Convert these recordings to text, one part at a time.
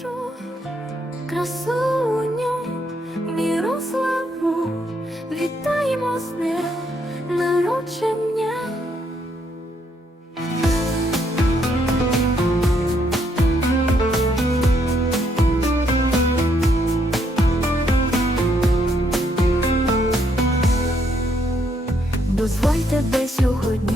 нашу красуню Мирославу, вітаємо з ним народження.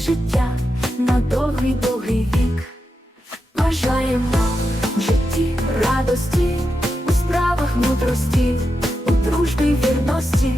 Життя, на довгий довгий вік. Бажаємо в житті радості, у справах мудрості, у дружбі вірності,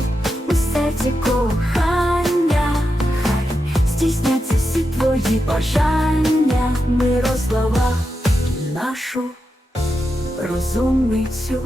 у серці кохання, хай здійсняться всі твої бажання, ми Мирослава, нашу розумницю,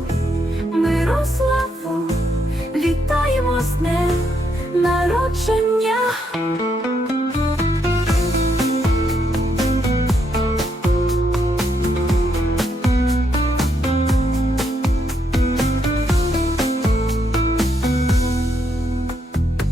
Мирославу, вітаємо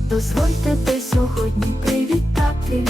Дозвольте тебе сьогодні привітати,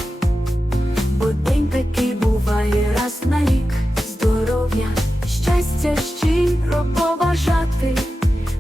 бо день такий буває раз на рік. Здоров'я, щастя, щиро побажати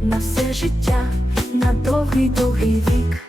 на все життя, на довгий довгий вік.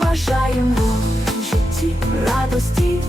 Бажаємо в житті радості,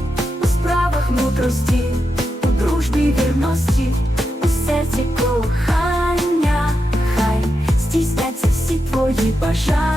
у справах мудрості, у дружбі вірності, у серці кохання, хай здійсняться всі твої бажання,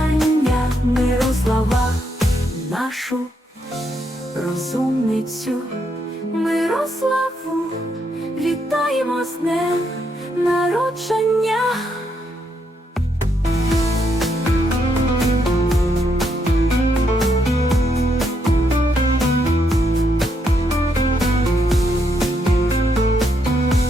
нашу розумницю, Мирославу, вітаємо з днем народження.